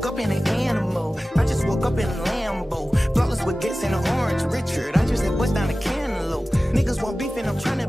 woke up in an animal. I just woke up in a Lambo. Flawless with gets in an orange Richard. I just had bust down a cantaloupe. Niggas want beef and I'm trying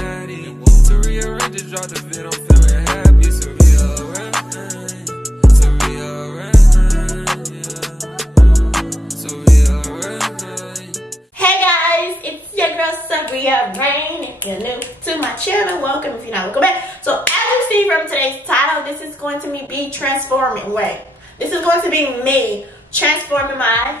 You're new to my channel, welcome. If you're not, welcome back. So as you see from today's title, this is going to be, transforming. Wait, this is going to be me transforming my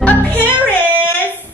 appearance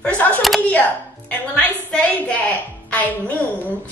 for social media. And when I say that, I mean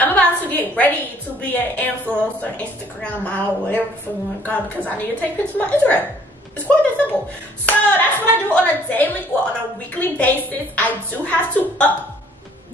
I'm about to get ready to be an influencer, Instagram model, whatever for call it, because I need to take pictures of my Instagram. It's quite that simple. So that's what I do on a daily or on a weekly basis. I do have to up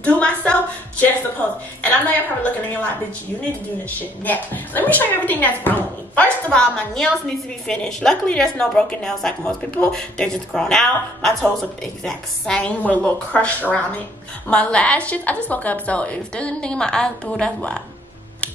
do myself just to post. And I know you're probably looking at me like, bitch, you need to do this shit next. Let me show you everything that's wrong with me. First of all, my nails need to be finished. Luckily, there's no broken nails like most people. They're just grown out. My toes look the exact same with a little crush around it. My lashes, I just woke up, so if there's anything in my eyes, boo, that's why.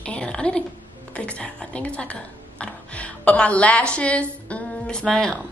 And I need to fix that. I think it's like a, I don't know. But my lashes, mm, Miss Ma'am.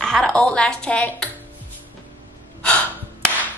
I had an old lash tag.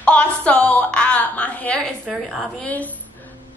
Also, uh, my hair is very obvious.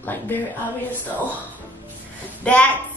Like, very obvious, though. That's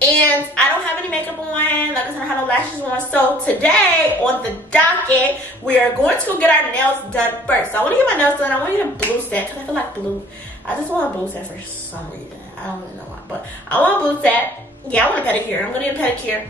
and I don't have any makeup on. Like I I have no lashes on. So today on the docket, we are going to get our nails done first. So I want to get my nails done. I want to get a blue set because I feel like blue. I just want a blue set for some reason. I don't really know why, but I want a blue set. Yeah, I want a pedicure. I'm gonna get a pedicure,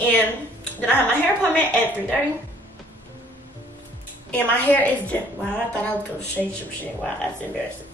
and then I have my hair appointment at 3:30. And my hair is just wow. I thought I was gonna shake some shit. Wow, that's embarrassing.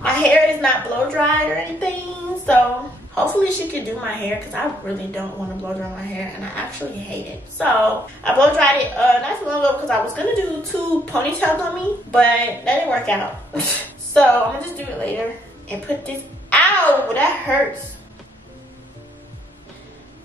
My hair is not blow dried or anything, so hopefully she could do my hair because I really don't want to blow dry my hair and I actually hate it. So I blow dried it uh, not too long ago because I was gonna do two ponytails on me, but that didn't work out. so I'm gonna just do it later and put this. Ow, that hurts.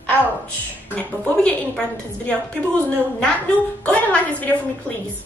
Ouch. Now, before we get any further into this video, people who's new, not new, go ahead and like this video for me, please.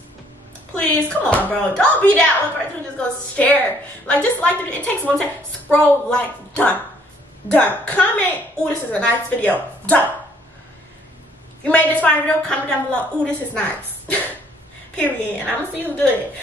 Please, come on, bro. Don't be that one person who just goes share. Like, just like it takes one second. Scroll, like, done. Done. Comment, oh, this is a nice video. Done. You made this fine video, comment down below, oh, this is nice. Period. And I'm gonna see who do it.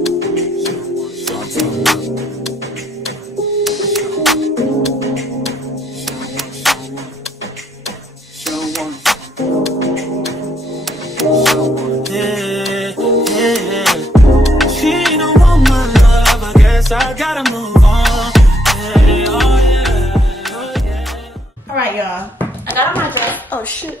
Oh shoot.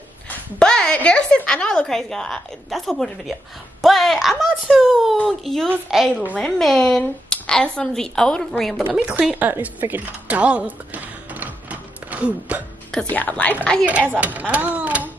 But there's this. I know I look crazy, y'all. That's the whole point of the video. But I'm about to use a lemon as some deodorant. But let me clean up this freaking dog poop. Cause yeah, life out here as a mom.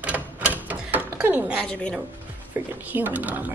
I couldn't imagine being a freaking human mom.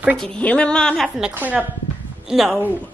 Freaking human mom having to clean up. No,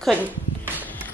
couldn't.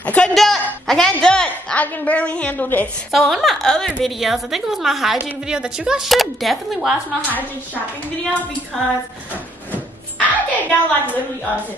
I couldn't do it. I can't do it. I can barely handle this. So on my other videos, I think it was my hygiene video that you guys should definitely watch my hygiene shopping video because I get down like literally all the.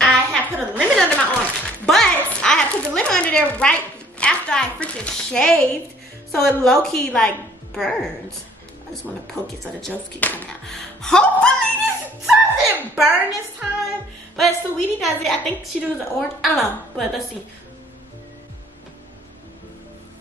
I have put a lemon under my arm, but I have put the lemon under there right after I freaking shaved, so it low key like burns. I just want to poke it so the jokes can come out. Hopefully this doesn't burn this time. But Sweetie does it. I think she does the orange. I don't know. But let's see.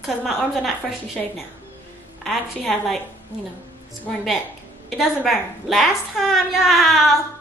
Because my arms are not freshly shaved now. I actually have like, you know, it's growing back. It doesn't burn. Last time, y'all,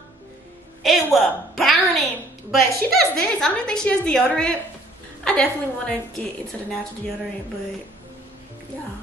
it was burning. But she does this. I don't even think she has deodorant. I definitely want to get into the natural deodorant, but yeah.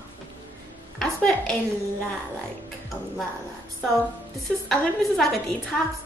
I spent a lot, like a lot, a lot. So this is, I think this is like a detox.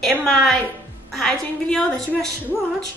In my hygiene video that you guys should watch,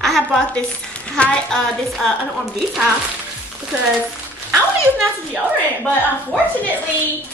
I have bought this high, uh, this uh, underarm detox because I want to use natural deodorant, but unfortunately,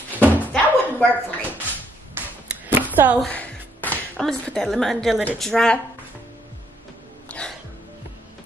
that wouldn't work for me. So I'm gonna just put that lemon under, let it dry.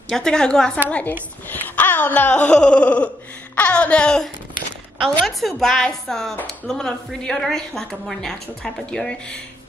Y'all think I could go outside like this? I don't know. I don't know. I want to buy some aluminum free deodorant, like a more natural type of deodorant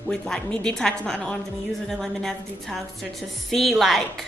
with like me detoxing my underarms and using the lemon as a detoxer to see like,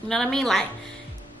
you know what I mean? Like,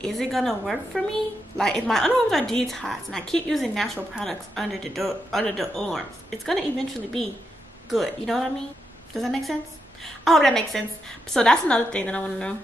is it gonna work for me? Like if my underarms are detoxed and I keep using natural products under the under the arms, it's gonna eventually be good. You know what I mean? Does that make sense? I hope that makes sense. So that's another thing that I wanna.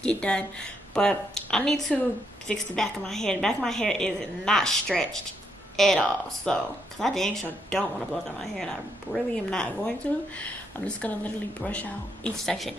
Get done. But I need to fix the back of my hair. The back of my hair is not stretched at all. So, because I dang sure don't want to blow dry my hair, and I really am not going to. I'm just gonna literally brush out each section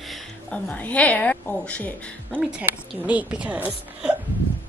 of my hair. Oh shit! Let me text Unique because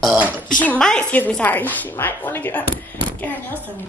uh, she might. Excuse me, sorry. She might want to get her get her nails done me.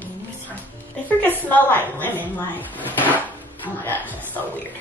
They freaking smell like lemon. Like, oh my gosh, that's so weird.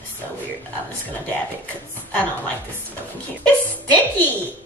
It's so weird. I'm just gonna dab it because I don't like this smell in here. It's to sticky?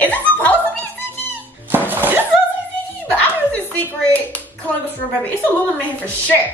Is it supposed to be sticky? Secret Columbus Rubber. It's aluminum for sure.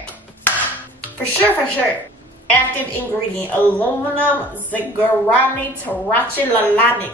For sure, for sure. Active ingredient, aluminum zigarani tarachi.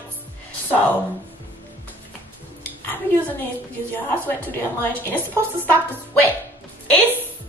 So, I've been using this because y'all I sweat too damn much and it's supposed to stop the sweat. It's,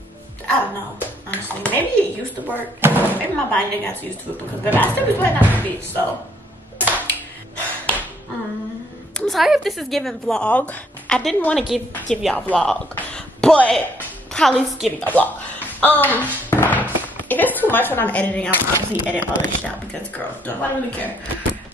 I don't know, honestly. Maybe it used to work. Maybe my body got used to it because baby, I still be sweating out the bitch, so. Mm. I'm sorry if this is giving vlog. I didn't want to give give y'all vlog, but probably giving a vlog. Um, if it's too much when I'm editing, I'll obviously edit all this shit out because girls don't really care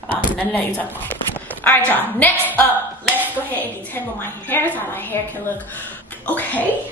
about none of that you talk about. All right, y'all. Next up, let's go ahead and detangle my hair so my hair can look okay.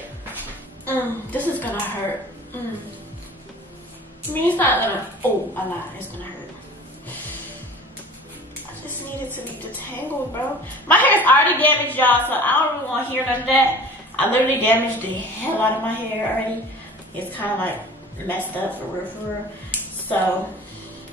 Mm, this is gonna hurt. Mm. I mean, it's not gonna. Oh, a lot, It's gonna hurt. To be detangled, bro. My hair is already damaged, y'all, so I don't really want to hear none of that. I literally damaged the hell out of my hair already. It's kind of like messed up for real, for real. So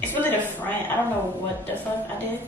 it's really the front. I don't know what the fuck I did.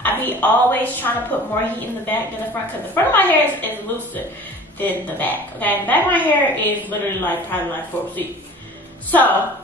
I be always trying to put more heat in the back than the front because the front of my hair is, is looser than the back. Okay, the back of my hair is literally like probably like four feet. So,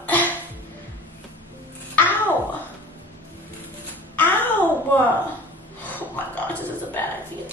ow, ow. Oh my gosh, this is a bad idea.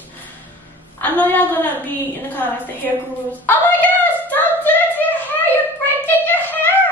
I know y'all gonna be in the comments, the hair gurus. Oh my gosh, don't do that to your hair. You're breaking your hair.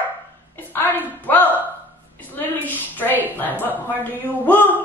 It's already broke. It's literally straight. Like, what more do you want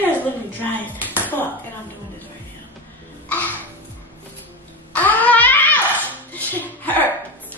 hair is literally dry as fuck, and I'm doing this right now. Ah! Ah! This shit hurts.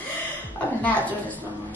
I'm not doing this no more.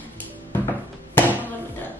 I'm literally done.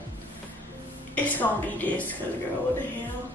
It's gonna be this, cause girl, what the hell?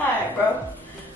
Alright, bro.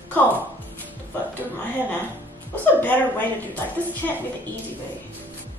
Comb. The fuck through my hair now. What's a better way to do Like, this can't be the easy way.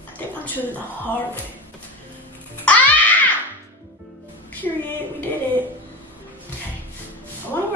I think I'm choosing the hard way. Ah! Period, we did it.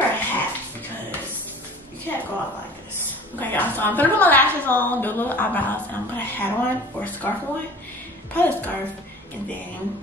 Okay. I wanna wear a hat because you can't go out like this. Okay, y'all, so I'm gonna put my lashes on, do a little eyebrows, and I'm gonna put a hat on or a scarf on. Probably a scarf, and then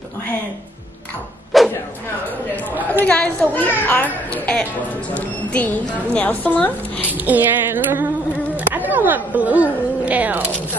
put my head out. Okay guys, so we are at the nail salon and um, I think I want blue nails.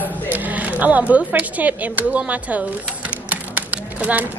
I want blue French tip and blue on my toes. Cause I'm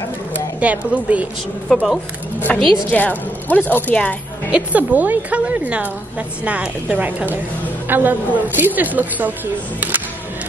that blue bitch for both. Are these gel? What is OPI? It's a boy color? No, that's not the right color. I love blue. These just look so cute.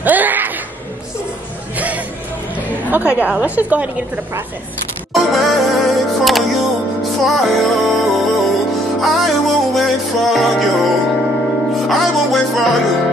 Okay y'all, let's just go ahead and get into the process. for you, for you. I will wait for you. I will wait for you.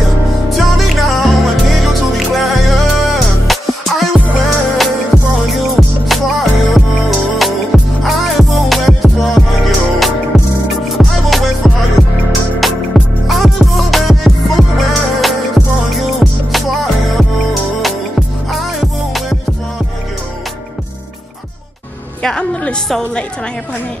So late to my hair appointment.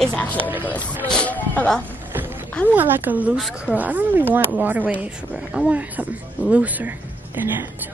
It's actually ridiculous. Hello. I want like a loose curl. I don't really want water waves. I want something looser than that.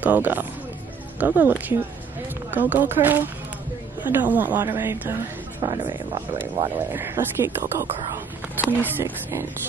Go go. Go go look cute. Go go curl. I don't want water wave though. Water wave, water wave, water wave. Let's get go go curl. 26 inch.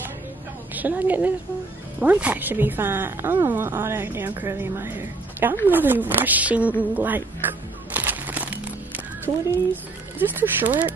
Should I get this one? One pack should be fine. I don't want all that damn curly in my hair. I'm literally rushing like two of these. Is this too short?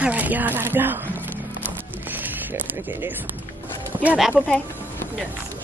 All right, y'all, gotta go. Shit, look at this. You have Apple Pay? Yes.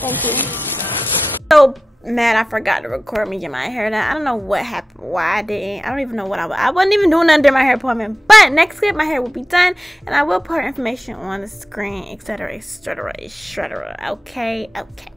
Thank you. So mad I forgot to record me get my hair done. I don't know what happened, why I didn't. I don't even know what I was. I wasn't even doing nothing during my hair appointment. But next clip, my hair will be done, and I will put her information on the screen, etc., etc., etc. Okay, okay.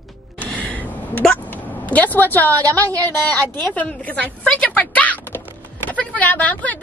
But guess what, y'all? I got my hair done. I did film it because I freaking forgot.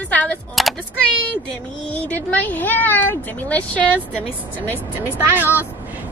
The stylist on the screen. Demi did my hair. Demi Licious. Demi, Demi, Demi Styles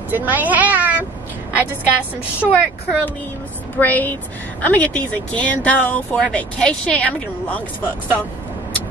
did my hair. I just got some short curly braids. I'm gonna get these again though for a vacation. I'm gonna get them long as fuck. So,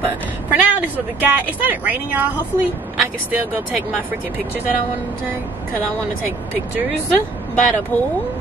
but for now, this is what we got. It started raining, y'all. Hopefully, I can still go take my freaking pictures that I want to take. Cause I want to take pictures by the pool.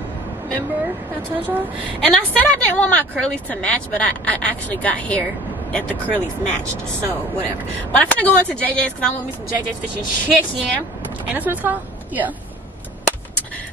Remember I told y'all? And I said I didn't want my curlies to match, but I, I actually got hair that the curlies matched. So whatever. But I'm gonna go into JJ's because I want me some JJ's fish and chicken. And that's what it's called? Yeah.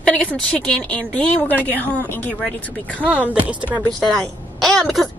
Gonna get some chicken and then we're gonna get home and get ready to become the Instagram bitch that I am because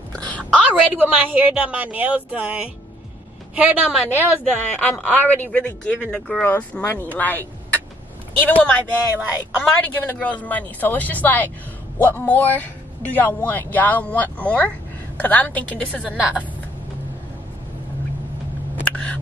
already with my hair done, my nails done, hair done, my nails done, I'm already really giving the girls money. Like, even with my bag, like, I'm already giving the girls money. So it's just like, what more do y'all want? Y'all want more? Because I'm thinking this is enough.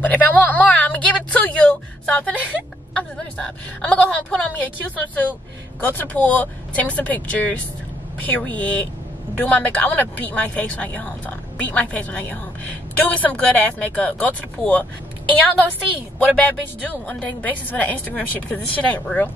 But if I want more, I'm gonna give it to you. So I'm finna. I'm just let me stop. I'm gonna go home, put on me a cute swimsuit, go to the pool, take me some pictures. Period. Do my makeup. I want to beat my face when I get home. So I'm beat my face when I get home. Do me some good ass makeup. Go to the pool, and y'all gonna see what a bad bitch do on a daily basis for that Instagram shit because this shit ain't real.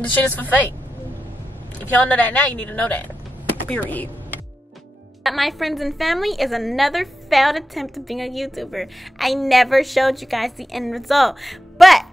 This shit is for fake. If y'all know that now, you need to know that. Period. My friends and family is another failed attempt at being a YouTuber. I never showed you guys the end result, but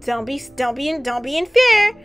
don't be don't be in don't be in fear.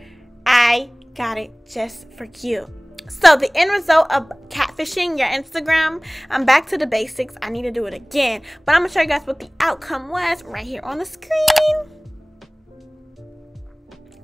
I got it just for you. So the end result of catfishing your Instagram, I'm back to the basics. I need to do it again. But I'm gonna show you guys what the outcome was right here on the screen.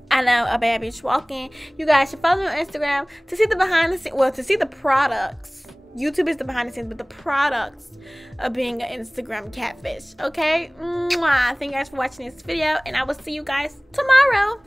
I know a bad bitch walking. You guys should follow me on Instagram to see the behind the scenes, well, to see the products. YouTube is the behind the scenes, but the products of being an Instagram catfish. Okay? Mwah. Thank you guys for watching this video, and I will see you guys tomorrow.